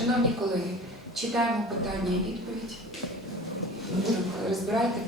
Шановні колеги, читаємо питання і відповідь. Розбирайте.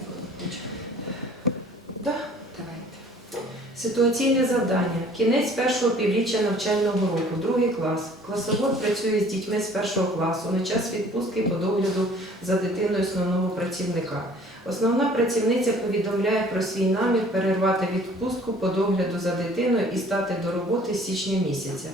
Да. Давайте. Ситуаційне завдання. Кінець першого півріччя навчального року, другий клас. Класовод працює з дітьми з першого класу на час відпустки по догляду за дитиною основного працівника. Основна працівниця повідомляє про свій намір перервати відпустку по догляду за дитиною і стати до роботи з січня місяця.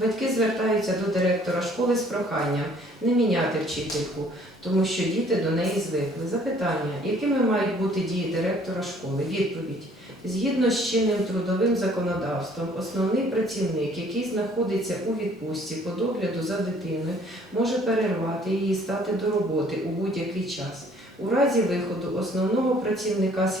Батьки звертаються до директора школи з проханням не міняти вчительку, тому що діти до неї звикли. Запитання, якими мають бути дії директора школи? Відповідь. Згідно з чинним трудовим законодавством, основний працівник, який знаходиться у відпустці по догляду за дитиною, може перервати її і стати до роботи у будь-який час. У разі виходу основного працівника з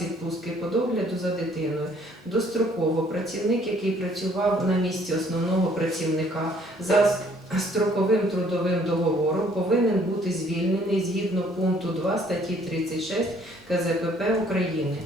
відпустки по догляду за дитиною достроково працівник, який працював на місці основного працівника за строковим трудовим договором, повинен бути звільнений згідно пункту 2 статті 36 КЗПП України.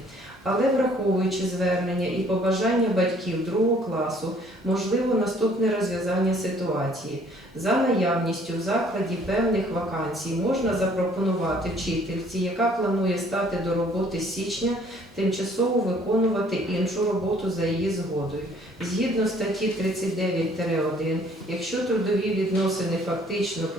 Але враховуючи звернення і побажання батьків другого класу, можливо наступне розв'язання ситуації. За наявністю в закладі певних вакансій можна запропонувати вчительці, яка планує стати до роботи з січня, тимчасово виконувати іншу роботу за її згодою. Згідно статті 39-1, якщо трудові відносини фактично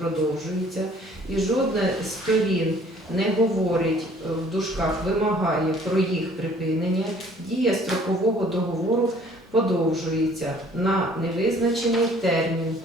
продовжуються і жодна з сторін не говорить е, в дужках, вимагає про їх припинення, дія строкового договору подовжується на невизначений термін.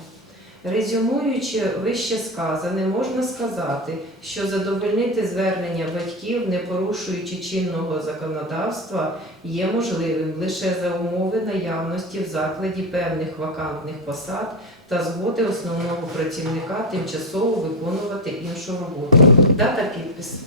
Резюмуючи вище сказане, можна сказати, що задовольнити звернення батьків, не порушуючи чинного законодавства, є можливим лише за умови наявності в закладі певних вакантних посад та згоди основного працівника тимчасово виконувати іншу роботу. Дата підпис.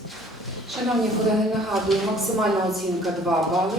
Шановні колеги, нагадую, максимальна оцінка 2 бали.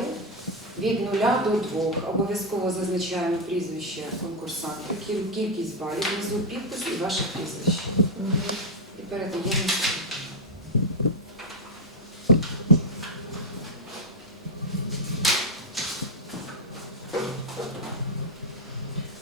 Від 0 до 2. Обов'язково зазначаємо прізвище конкурсанта, кількість балів, внизу підпис і ваше прізвище. І передаємо.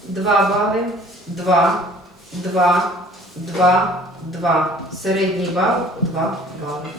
Два бали, два, 2, 2, 2. Середній бал 2 бали.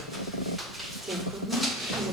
Дякую.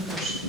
Запрошую.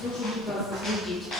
Прошу, будь ласка, зайдіть.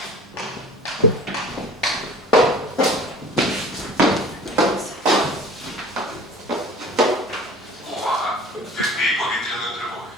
Увага! Відбій повітряної тривоги.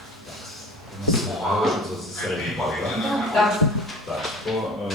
У нас говоримо за середній бал, так? Так. Так, то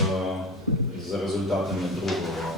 е, за результатами другого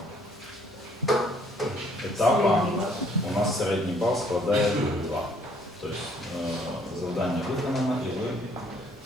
етапу Середній бал. у нас середній бал складає 2. Тобто е, завдання виконано і ви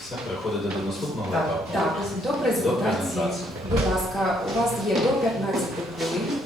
все переходите до наступного Так, етапу. Так, до презентації. презентації. Будь ласка, у вас є до 15 хвилин.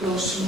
Прошу.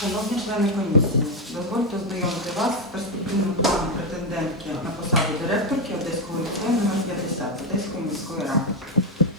Шановні члени комісії, дозвольте ознайомити вас з перспективним планом претендентки на посаду директорки Одеського ліцею номер 50 Одеської міської ради.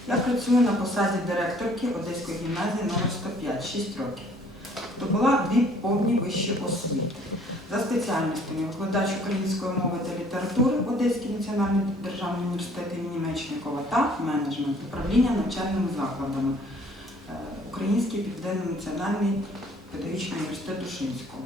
Я працюю на посаді директорки Одеської гімназії номер 105 6 років. Добула дві повні вищі освіти. За спеціальностями викладач української мови та літератури Одеський національний державний університет імені Мечникова та менеджмент управління навчальними закладами е, Український південний національний педагогічний університет Душинського.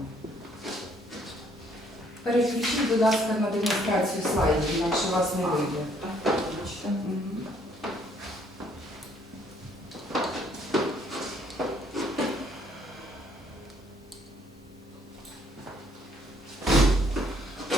Переключіть, будь ласка, на демонстрацію слайдів, інакше вас не вийде. Так, вибачте. Мгм.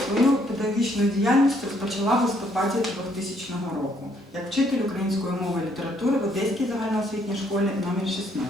Свою педагогічну діяльність розпочала в листопаді 2000 року як вчитель української мови і літератури в Одеській загальноосвітній школі номер 16.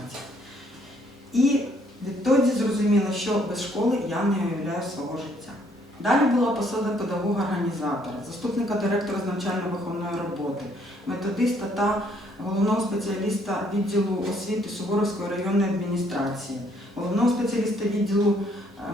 І відтоді зрозуміла, що без школи я не уявляю свого життя. Далі була посада педагога-організатора, заступника директора з навчально-виховної роботи, методиста та головного спеціаліста відділу освіти Суворовської районної адміністрації, головного спеціаліста відділу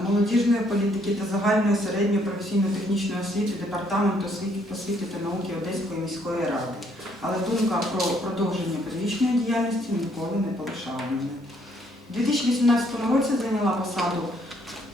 молодіжної політики та загальної середньої професійно-технічної освіти Департаменту освіти, та науки Одеської міської ради. Але думка про продовження педагогічної діяльності ніколи не полишала мене. У 2018 році зайняла посаду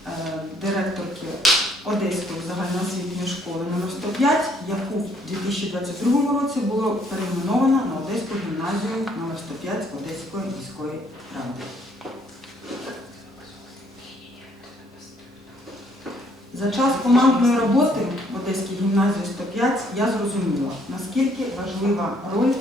е, директорки Одеської загальноосвітньої школи номер 105, яку в 2022 році було перейменовано на Одеську гімназію номер 105 Одеської міської ради. За час командної роботи в Одеській гімназії 105 я зрозуміла, наскільки важлива роль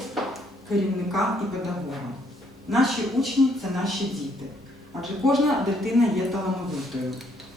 керівника і педагога. Наші учні це наші діти, адже кожна дитина є талановитою.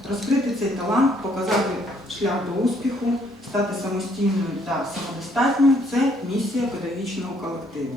Розкрити цей талант, показати шлях до успіху, стати самостійною та самодостатньою це місія педагогічного колективу.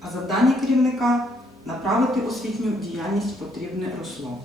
А завдання керівника направити освітню діяльність в потрібне русло.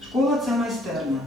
Школа це майстерня,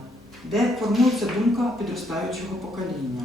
де формується думка підростаючого покоління.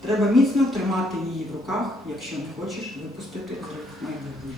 Треба міцно тримати її в руках, якщо не хочеш випустити з рук майбутнє.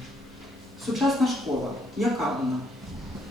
Сучасна школа, яка вона?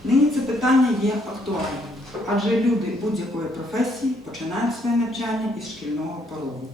Нині це питання є актуальним, адже люди будь-якої професії починають своє навчання із шкільного порогу.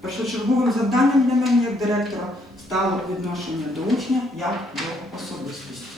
Першочерговим завданням для мене як директора стало відношення до учня як до особистості.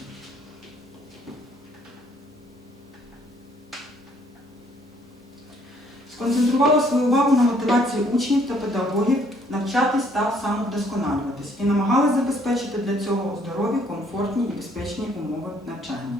Сконцентрувала свою увагу на мотивації учнів та педагогів навчатись та самовдосконалюватись і намагалась забезпечити для цього здорові, комфортні і безпечні умови навчання.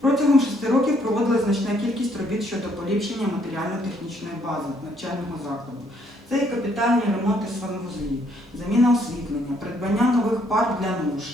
Протягом шести років проводила значна кількість робіт щодо поліпшення матеріально-технічної бази навчального закладу. Це і капітальні ремонти санвузлів, заміна освітлення, придбання нових пар для нуж,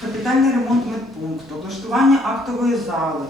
капітальний ремонт медпункту, облаштування актової зали,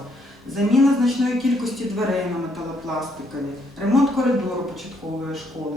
заміна значної кількості дверей на металопластикові, ремонт коридору початкової школи.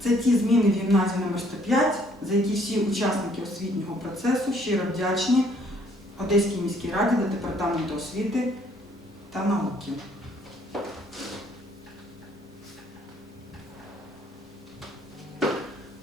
Це ті зміни в гімназії номер 105, за які всі учасники освітнього процесу щиро вдячні Одеській міській раді та департаменту освіти та науки.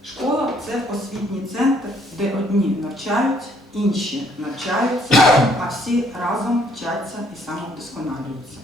Школа це освітній центр, де одні навчають, інші навчаються, а всі разом вчаться і самовдосконалюються.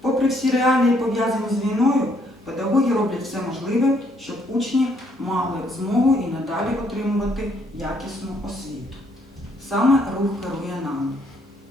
Попри всі реалії, пов'язані з війною, педагоги роблять все можливе, щоб учні мали змогу і надалі отримувати якісну освіту. Саме рух керує нами.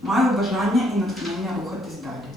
Маю бажання і натхнення рухатись далі.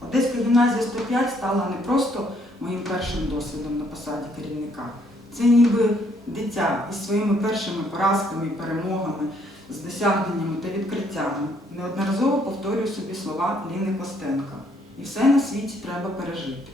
Одеська гімназія 105 стала не просто моїм першим досвідом на посаді керівника. Це ніби дитя із своїми першими поразками і перемогами, з досягненнями та відкриттями. Неодноразово повторюю собі слова Ліни Костенка. І все на світі треба пережити.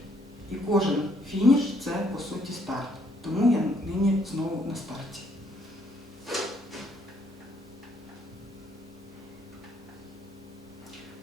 І кожен фініш це по суті старт. Тому я нині знову на старті.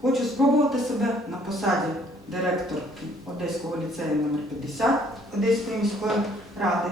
Хочу спробувати себе на посаді директорки Одеського ліцею номер 50 Одеської міської ради,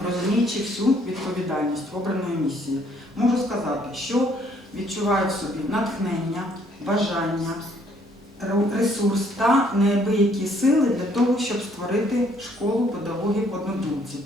розуміючи всю відповідальність обраної місії. Можу сказати, що відчуваю в собі натхнення, бажання, ресурс та неабиякі сили для того, щоб створити школу педагогів однодумців,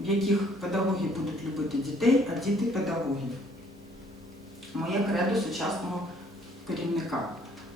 в яких педагоги будуть любити дітей, а діти педагогів. Моє кредо сучасного керівника.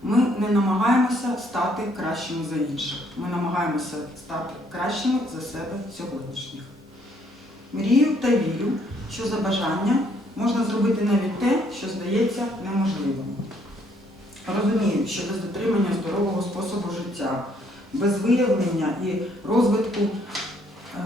Ми не намагаємося стати кращими за інших. Ми намагаємося стати кращими за себе сьогоднішніх. Мрію та вірю, що за бажанням можна зробити навіть те, що здається неможливим. Розумію, що без дотримання здорового способу життя, без виявлення і розвитку е,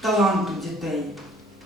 таланту дітей,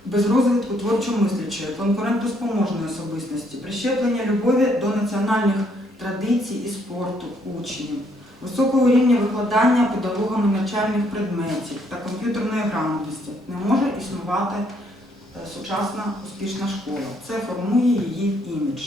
без розвитку творчо-мислячої, конкурентоспроможної особистості, прищеплення любові до національних традицій і спорту учнів, високого рівня викладання педагогами навчальних предметів та комп'ютерної грамотності не може існувати е, сучасна успішна школа. Це формує її імідж.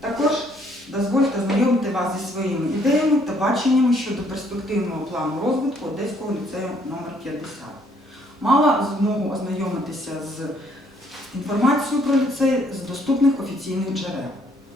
Також дозвольте знайомити вас зі своїми ідеями та баченнями щодо перспективного плану розвитку Одеського ліцею номер 50 Мала змогу ознайомитися з інформацією про ліцей з доступних офіційних джерел.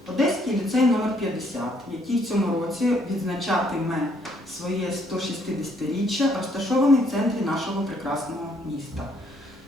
Одеський ліцей номер 50 який в цьому році відзначатиме своє 160-річчя, розташований в центрі нашого прекрасного міста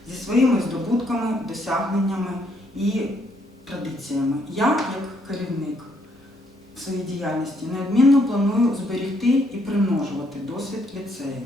зі своїми здобутками, досягненнями і традиціями. Я, як керівник в своїй діяльності, неодмінно планую зберегти і примножувати досвід ліцею.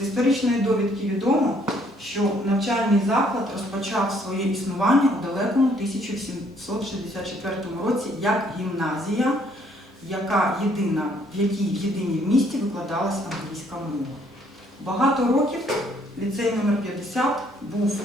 З історичної довідки відомо, що навчальний заклад розпочав своє існування у далекому 1764 році як гімназія, яка єдина, в якій єдиній в місті викладалась англійська мова. Багато років ліцей номер 50 був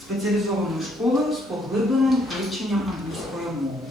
спеціалізованою школою з поглибленим вивченням англійської мови,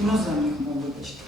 іноземних мов, вибачте.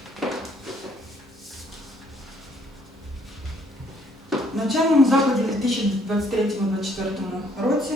Навчальному закладі в 2023-2024 році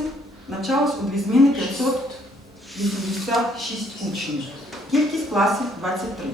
навчалось у дві зміни 586 учнів. Кількість класів 23.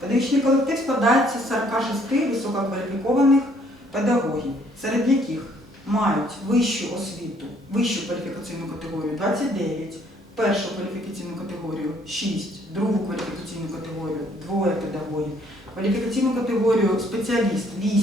Педагогічний колектив складається з 46 висококваліфікованих педагогів, серед яких мають вищу освіту, вищу кваліфікаційну категорію 29, першу кваліфікаційну категорію 6, другу кваліфікаційну категорію двоє педагогів, кваліфікаційну категорію спеціаліст 8,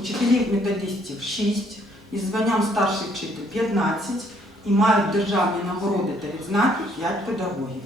учителів методистів 6, із званням старший вчитель 15 і мають державні нагороди та відзнаки 5 педагогів.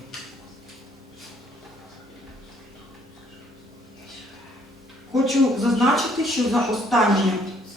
Хочу зазначити, що за останні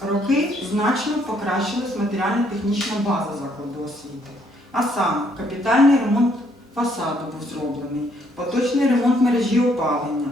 роки значно покращилась матеріально-технічна база закладу освіти. А саме капітальний ремонт фасаду був зроблений, поточний ремонт мережі опалення,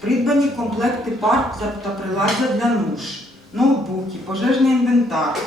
придбані комплекти пар та- та приладдя для нуж, ноутбуки, пожежний інвентар.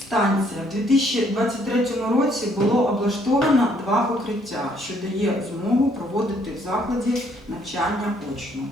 Станція в 2023 році було облаштовано два покриття, що дає змогу проводити в закладі навчання очно.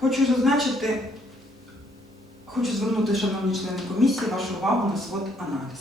Хочу зазначити, хочу звернути, шановні члени комісії, вашу увагу на свод аналіз.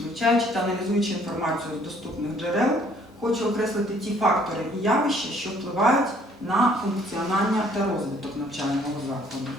Вивчаючи та аналізуючи інформацію з доступних джерел, хочу окреслити ті фактори і явища, що впливають на функціонування та розвиток навчального закладу.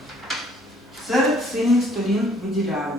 Серед сильних сторін виділяю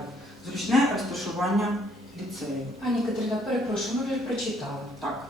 зручне розташування ліцею. Пані Катерина, перепрошую, ми вже прочитали. Так,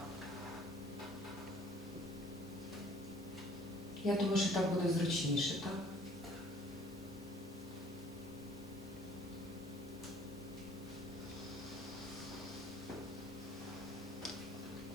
Я думаю, що так буде зручніше, так?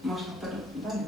Можна далі.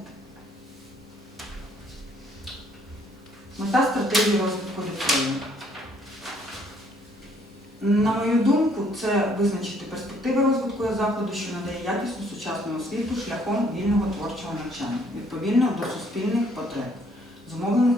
Мета стратегії розвитку ліцею. На мою думку, це визначити перспективи розвитку закладу, що надає якісну сучасну освіту шляхом вільного творчого навчання, відповідно до суспільних потреб, зумовлених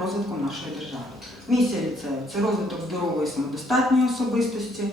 розвитком нашої держави. Місія ліцею це розвиток здорової самодостатньої особистості,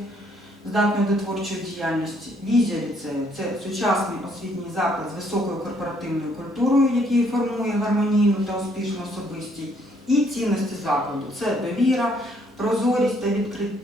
здатної до творчої діяльності. Візія ліцею це сучасний освітній заклад з високою корпоративною культурою, який формує гармонійну та успішну особистість. І цінності закладу це довіра, прозорість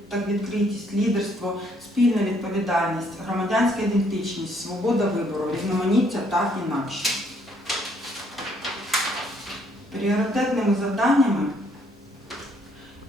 та відкритість, лідерство, спільна відповідальність, громадянська ідентичність, свобода вибору, різноманіття та інакше. Пріоритетними завданнями,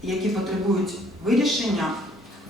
які потребують вирішення,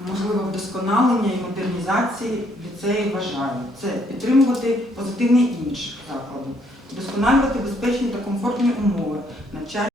можливо, вдосконалення і модернізації ліцеї вважаю. Це підтримувати позитивний імідж закладу, вдосконалювати безпечні та комфортні умови навчання.